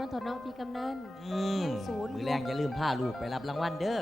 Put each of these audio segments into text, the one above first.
มันถอดน้องพี่กำนัน อืมยังศูนย์ มือแรงอย่าลืมพาลูกไปรับรางวัลเด้อ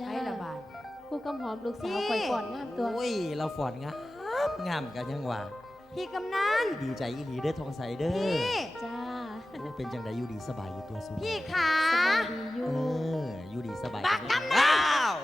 จ้าใช่ละบาท ผู้กำหอมลูกสาวพี่ข่อยก่อนงามตัว โอ้ย เราฝอนงามงามกันยังว่าพี่กำนันดีใจอีหลีเด้อทองใสเด้อพี่ จ้าโอ้เป็นจังไดอยู่ดีสบายอยู่ตัวสูงพี่ขาสบายดีอเอยู่ออยู่ดีสบายบักกำนันอ้าว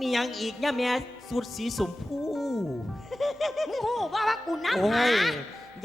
มีหยังอีกเนี่ยแม่สุดสีสมพู มึงหูว่าว่ากูน้ำโอ้หา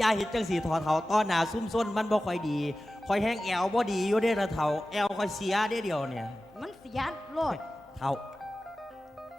ยยาเห็ดจังสีทอเทาต้อนหนาซุ่มส้นมันบ่ค่อยดีคอยแห้งแอวบ่ดีอยู่เด้อละเทาแอวคอยเสียได้เดียวเนี่ยมันเสียโลดเท่า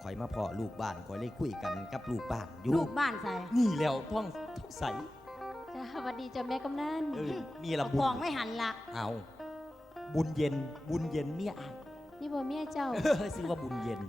คอยมาพอลูกบ้านคอยเลยคุยกันกับลูกบ้านอยู่ลูกบ้านใส่นี่แล้วท่องท่องใสจ้าสวัสดีจ้าแม่กำนันเออมีละเอาบุญของไม่หันละเอาบุญเย็นบุญเย็นเนี่ยอะนี่บ่เมียเจ้าซื้อว่าบุญเย็น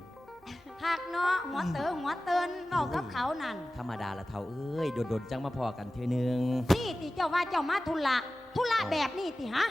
หักเนาะหัวเต๋อหัวเตินบอกกับเขานั่น ธรรมดาละเท่าเอ้ยโดนๆจังมาพอกันเทอนึง นี่ติเจ้าว่าเจ้ามาทุละทุละแบบนี้ติฮะ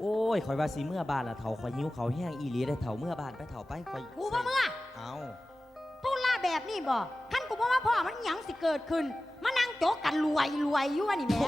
โอ้ยคอยว่าสิเมื่อบ้านละเท่าคอยหิวเขาวแห้งอีหลีได้เท่าเมื่อบ้านไปเท่าไปคอยกูว่าเมื่อเอาทุละแบบนี้บ่ขั้นกูบ่ว่าพ่อมันหยังสิเกิดขึ้น มานั่งโจกกันรวยรวยอยู่ว่านี่แหม่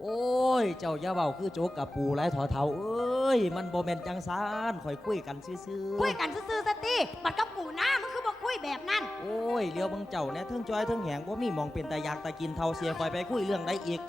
โอ้ยโอ้ย เจ้าอย่าเบาคือโจกกับปูไรถอเท่าเอ้ย มันบ่แม่นจังซานคอยคุยกันซื่อๆ คุยกันซื่อๆสติบัดกับกูนะมันคือบ่คุยแบบนั้น โอ้ยเลี้ยวเบังเจ้าเนี่ยเทั้งจอยเทั้งแหงว่ามีหมองเป็นตาอยากตากินเท่าเสียคอยไปคุยเรื่องใดอีก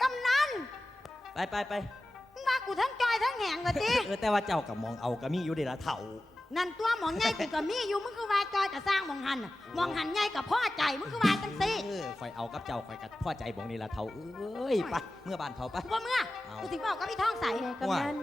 กำนันไปไปไปมึงว่ากูทั้งจอยทั้งแหงละติ เออแต่ว่าเจ้ากับมองเอาก็มีอยู่เดะละเถ่า นั่นตัวหมองใหญ่กูก็มีอยู่มึงคือว่าจอยจะสร้างหมองหันน่ะหมองหันใหญ่กับพ่อใจมึงคือว่าจังซี่เออคอยเอากับเจ้าคอยกับพ่อใจบองนี่ละเถ่าเอ้ยไปเมื่อบ้านเถ่าไปกูว่าเมื่อเอากูสิบอกกับพี่ท้องใส แม่กำนัน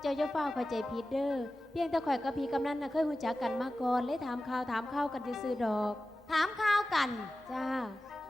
เจ้าอย่าเฝ้าเข้าใจผิดเด้อเพียงแต่ข่อยกับพี่กำนันน่ะเคยรู้จักกันมาก่อนเลยถามข่าวถามข้าวกันซื่อๆดอก ถามข่าวกันจ้า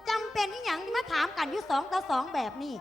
จำเป็นที่หยังที่มาถามกันอยู่สองต่อสองแบบนี้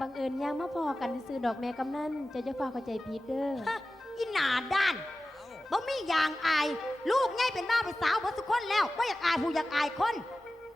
บังเอิญยังมาพอกันซื่อๆดอกแม่กำนันเจ้าอย่าเฝ้าเข้าใจผิดเด้อฮะอีหนาด้าน บ่มีอย่างอาย ลูกไงเป็นบ้าวเป็นสาวหมดทุกคนแล้วไม่อยากอายผู้อยากอายคน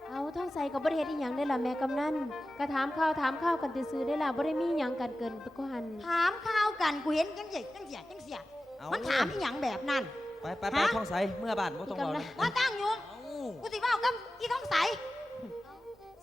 เอาท่องใส่กับบ่ได้เฮ็ดอีหยังได้ล่ะแม่กำนันก็ถามข้าวถามข้าวกันซื่อๆได้ล่ะบ่ได้มีหยังกันเกินตะกหันถามข่าวกันกูเห็นจังเสียจังเสียจังเสียเอามันถามอีหยังแบบนั้น ไปไปไปฮะ ท่องใสเมื่อบ้านบ่ต้องรอนะว่าตั้งอยู่เอากูสิเว่ากับอีท้องใส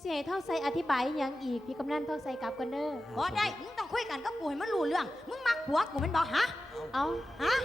สิให้ท่องใส่อธิบายอีหยังอีกพี่กำนันท่องใส่กลับกันเด้อบ่ได้มึงต้องคุยกันกับกูให้มันรู้เรื่อง มึงมักผัวกูเป็นบอกฮะ เอาฮะ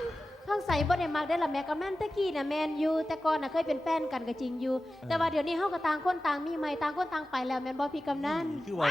ท่องใส่บ่ได้มักได้ล่ะแม่กำนันตะกี้น่ะแม่นอยู่แต่ก่อนน่ะเคยเป็นแฟนกันก็จริงอยู่ แต่ว่าเดี๋ยวนี้เฮาก็ต่างคนต่างมีใหม่ต่างคนต่างไปแล้วแม่นบ่พี่กำนันคือว่า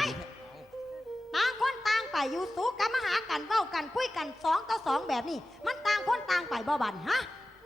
ต่างคนต่างไปอยู่สู้กันมาหากันเว้ากันคุยกันสองต่อสองแบบนี้ มันต่างคนต่างไปบ่บันฮะ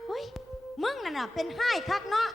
เฮ้ยมึงน่ะน่ะเป็นไห้คักเนาะ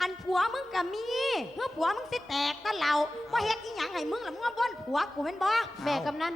อันผัวมึงก็มีเมื่อผัวมึงสิแตกตะเหล่าว่าเฮ็ดอีหยังให้มึงล่ะมึงมาบ่นผัวกูเป็นบ่แม่กำนัน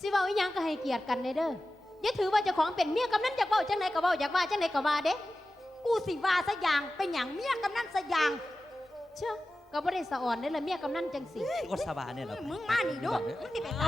สิเว้าอีหยังก็ให้เกียรติกันเด้อ อย่าถือว่าเจ้าของเป็นเมียกำนันอยากเว้าจังไดก็เว้าอยากว่าจังไดก็ว่าเด้กูสิว่าซะอย่างเป็นหยังเมียกำนันซะอย่างเชื่อก็บ่ได้สะอ่อนเด้อล่ะเมียกำนันจังสิวัสบาเนี่ยเหรอมึงมานี่ดูมึงสิไปไส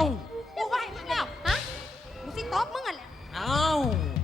กูว่าให้มึงแล้วฮะมึงสิตบมึงอะแหละเอ้า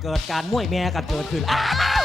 เกิดการม่วยแม่กันเกิดขึ้นอ้าว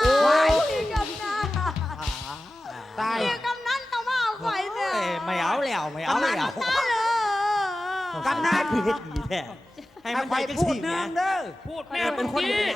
โอ้ยกำนันตายเมียกำนันต้องมาเอาข่อยเนี่ยโอ้ยไม่เอาแล้วไม่เอาแล้วตายเลยกำนันคือเฮ็ดดีแท้ ให้ให้มันไปได้จังพูดสี่เนืแม่องเด้อ พูดแม่เป็เป็นนคคนนดี ดี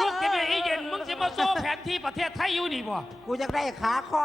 ลูกจะไปไอ้เย็นมึงจะมาโซ่แผนที่ประเทศไทยอยู่นี่บ่กูจะได้ขาคอ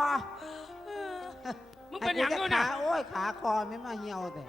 มึงเป็นหยังให้ด้กูวยจะนะขาโอ้ยขาคอไม่มาเหี่ยวแต่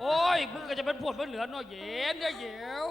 โอ้ยมึงก็จะเป็นพวดเป็นเหลือเนาะเย็นเด้อเย็ว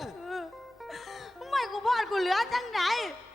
ไม่กูพอดกูเหลือจังไหน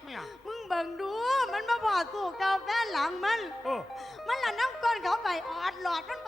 ไม่อะมึงเบิ่งดู มันมาพอดสูกกาแฟหลังมัน เออ มันละน้ำก้นเขาไปออดหลอดมันบ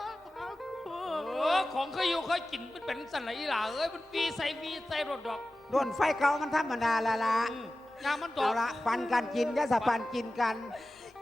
อกกูเออของเคยอยู่เคยกินมันเป็นสันไหลหล่าเอ้ยมันปีใส่ปีใส่รถดอกโดนไฟเก่ามันธรรมดาละละอืมยางมันตเอากละปันกันกินยาสะปันกินกัน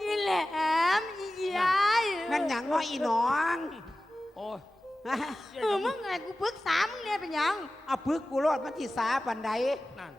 อีแหลมอียายแม่นหยังน้อยอีหนองโอ้ยฮะเออมึงไงกูปรึกษามึงเนี่ยเป็นหยังเอาพึกกูรอดมันที่สาปันใดนั่น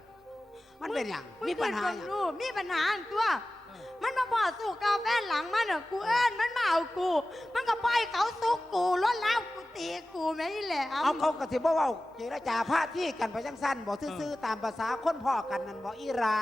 มันเป็นหยังมึงมีปัญหาเพิ่นหยังรู้มีปัญหาอันตัว เออ มันมาพอดสูกกาแฟหลังมันอะกูเอิ้นมันมาเอากู มันก็ปล่อยเขาสุกกูรถล้าวกู ตีกูแม่แหลมเอาเขากระสิบ่เว้าเจรจาพาที่กันไปจังสั้นบอกซื่อๆตามภาษาคนพ่อกันนั่นบอกอีรา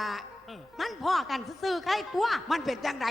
มันพ่อกันซื่อๆใครตัว มันเป็นจังใด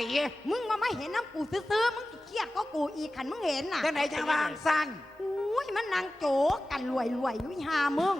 มึงมาไม่เห็นน้ำกูซื่อๆมึงเครียดก็กูอีกขันมึงเห็นน่ะจังใดจังวางสั้นอุ้ยมันนางโจกกันรวยรวยๆอยู่อีหามึง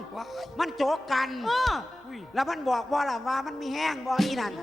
มันโจกกันเออแล้วมันบอกว่าล่ะว่ามันมีแห้งบ่อีนั่น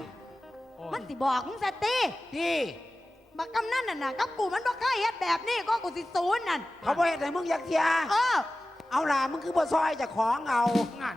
มันสิบอกมึงสติที่ บักกำนั่นน่ะนะกับกูมันบ่เคยเฮ็ดแบบนี้ก็กูสิศูนย์นั่นเขาบ่เฮ็ดให้มึงอยากเทียเออเอาล่ะมึงคือบ่ซอยเจ้าของเอางาน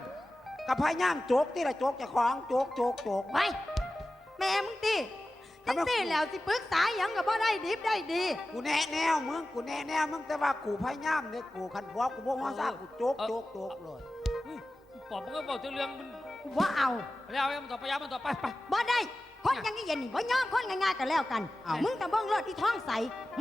กับพายย่ามโจกที่ละโจกเจ้าของโจกโจกโจกไปแม่มึงติจังซี่แล้วสิปรึกษาหยังก็บ่ได้ดิบได้ดี กูแน่แนวมึงกูแน่แนวมึงแต่ว่ากูพายย่ามเนี่ยกูคันผัวกูบ่ฮ้อซ่ากูโจกโจกโจกเลย ปอบมันก็บอกเรื่องมันกูบ่เอาแล้วเอามันต่อไปยามันต่อไปไป บ่ได้ คนอยังนี้เย็นนี่บ่ยอมคนง่ายๆกันแล้วกัน เอามึงแต่เบิ่งรถที่ท้องใส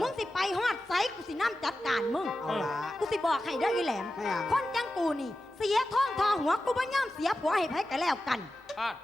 มึงสิไปฮอดใสกูสิน้ำจัดการมึง เอาล่ะกูสิบอกให้เด้ออีแหลมแม่งคนจังกูนี่ เสียท้องทอหัวกูบ่ยอมเสียผัวให้ไผกันแล้วกันพาด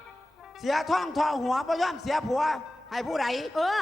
เสียท้องทอหัวบ่ยอมเสียผัว ให้ผู้ใดเออ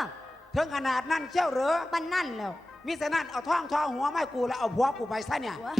ถึงขนาดนั้นเชี่ยวเหรอปันนั่นแล้วมิฉะนั้นเอาท้องทอหัวไม่กูแล้วเอาผัวกูไปซะเนี่ยผัว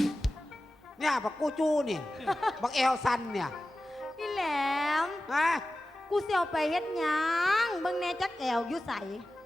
เนี่ยบักกูจูนี่ บักเอลซันเนี่ยอีแหลมฮะ กูเสียวไปเฮ็ดหยังเบิ่งแน่จักแอวอยู่ใส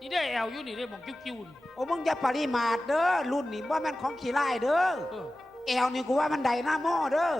นี่ได้แอลอยู่นี่ได้บอกกิ้วกิ้วนี่โอ้มึงอย่าปริมาทเด้อรุ่นนี่ว่ามันของขี้ไล่เด้อเออเอลนี่กูว่ามันไดนาโมเด้อ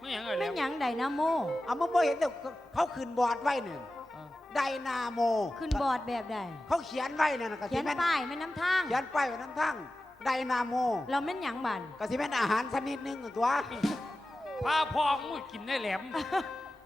ไม่อย่างไรเป็แล้นวหยังไดนาโม เอามึงบ่เห็นแต่เขาขึ้นบอร์ดไว้เนี่ยเออไดนาโมขึ้นบอร์ดแบบใดเขาเขียนไว้เนี่ยนะก็เขีสิยนแม่นป้ายแม่น้ำทางเขียนป้ายไว้น้ำทั้งไดนาโมเราแม่นหยังบันก็สิแม่นอาหารชนิดหนึงตัวพาพอมึงกินได้แหลม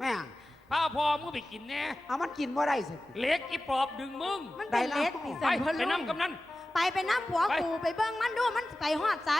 แม่ง พาพอมึงไปกินแน่เอามันกินบ่ได้สิเล็กอีปอบดึงมึงมันเป็นไดนาโมเล็กนี่ไปใส่พะไปลุงนั่งกำนัน ไปไปน้ำผัวไป กูไปเบิ่งมันดูมันสิไปฮอดใส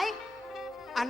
อัน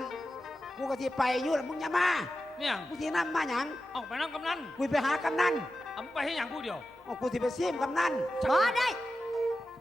กูก็สิไปอยู่แล้วมึงอย่ามาไม่อย่างกูสินำมาหยังออกไปนั่งกำนันกูไปหากำนันเอามึงไปให้อย่างผู้เดียวเอากูสิไปซีมกำนันบ่ได้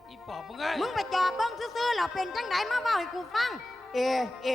อีปอบมึงเอ้ยมึงไปจอบเบิ่งซื่อๆเราเป็นจังไดมาเว้าให้กูฟัง เอเอ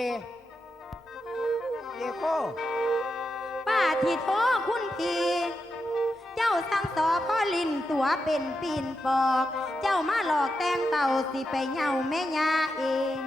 เอโคป้าที่โทคุณพีเจ้า สั่งสอพ่อลินตัวเป็นปีนปอก เจ้ามาหลอกแต่งเต่าสิไปเหย่าแม่ยาเอง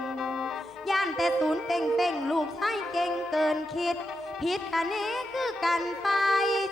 ย่านแต่ศูนย์เป่งเป่งลูกชายเก่งเกินคิด ผิดกันนี้คือกันไป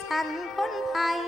ฉันคนไทย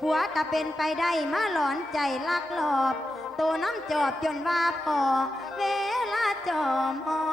ผัวก็เป็นไปได้มาหลอนใจลักหลอบ โตน้ำจอบจนว่าพอ เวลาจอมอ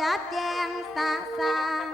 จัดแจงสาสาง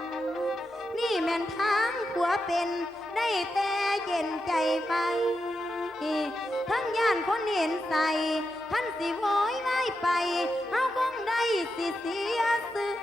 นี่แม่นทางผัวเป็นได้แต่เย็นใจไป ทั้งย่านคนเห็นใส่ท่านสิโวยไว้ไปเฮาคงได้สิเสียซื่อ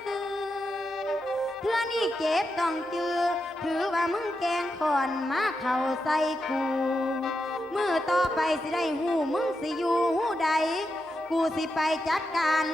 เทื่อนี้เก็บต้องจือ ถือว่ามึงแกงก่อนมาเข้าใส่กู เมื่อต่อไปสิได้หูมึงสิอยู่หูใด กูสิไปจัดการ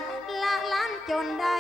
ละล้านจนได้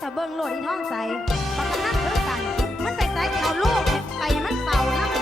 ถ้าเบิ่งโลดอีท้องใสปากกันนั่งเธอกัน มันไปใส่เอาลูก ไปมันเป่านะ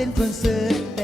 เป็นคนเสิร์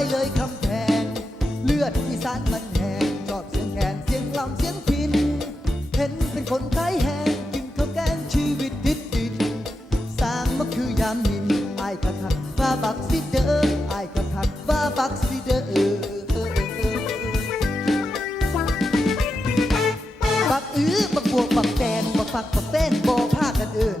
กฝักบักแป้นบ่พากันเอิน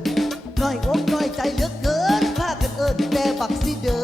น้อยอกน้อยใจเหลือเกินพากันเอิญแต่บักสิเดอ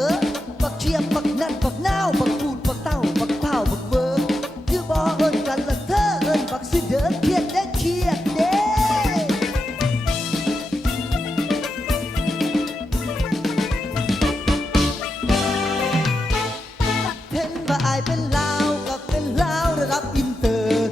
บักเชียบบักนั่นบักนาวบักคูนบักเต้าบักเผาบักเบอร์คือบ่เอิญกันละเธอเอิญบักสิเดอเครียดได้เครียดเด้เห็นว่าอายเป็นลาวกับเป็นลาวระดับอินเตอร์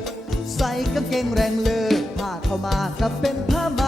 ใส่กางเกงแรงเลอผ้า เข้ามากับเป็นผ้าไหม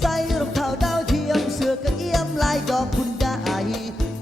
ใส่รองเท้าดาวเทียมเสื้อกระเอี้ยมลายดอกคุณได้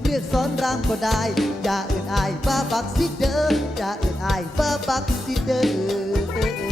เรียกสอนรามก็ได้ อย่าเอื่นอายฟ้าบักสิเดออย่าเอื่นอายฟ้าบักสิเดออ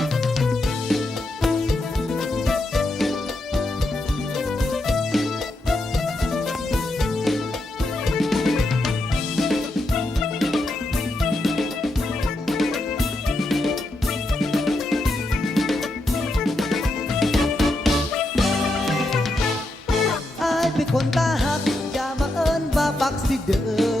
ว่เดอ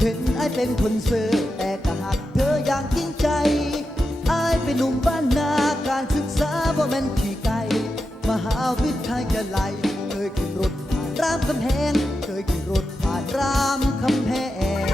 เห็นไอเป็นคนเสือแต่ก็หักเธออย่างจริงใจไอเป็นหนุ่มบ้านนาการศึกษาบ่แม่นขี่ไก่มหาวิทยาลัยเคยขึ้นรถผ่านรามคำแหงเคยขึ้นรถผ่านรามคำแหง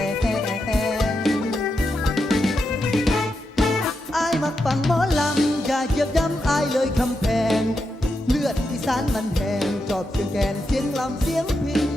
อายมักฟังหมอลำอย่าเหยียบย่ำอายเลยคำแพงเลือดอีสานมันแหงชอบเสียงแกนเสียงลำเสียงพิน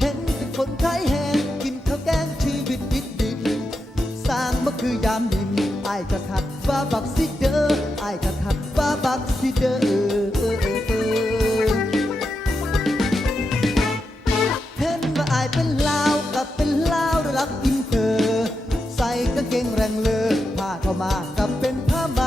เห็นเป็นคนไทยแห คือยามดินไอายกะทักว่าบักสิเดอร์ไอายกะทักว่าบักสิเดอร์เห็นว่าไอายเป็นลาวกับเป็นลาวรับอินเตอร์ใส่กางเกงแรงเลอผ้าเข้ามากับเป็นผ้าไหม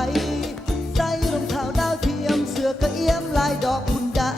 ใส่รองเท้าดาวเทียมเสื้อกระเอี้ยมลายดอกคุณได้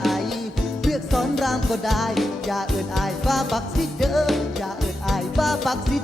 เรียกสอนรามก็ได้ อย่าเอื่นอายว่าบักสิเดออย่าเอื่นอายว่าบักสิ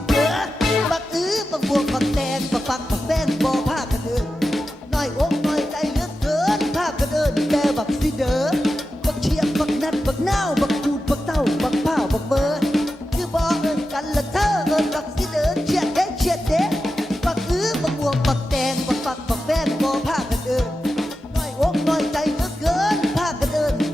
กอื้อบั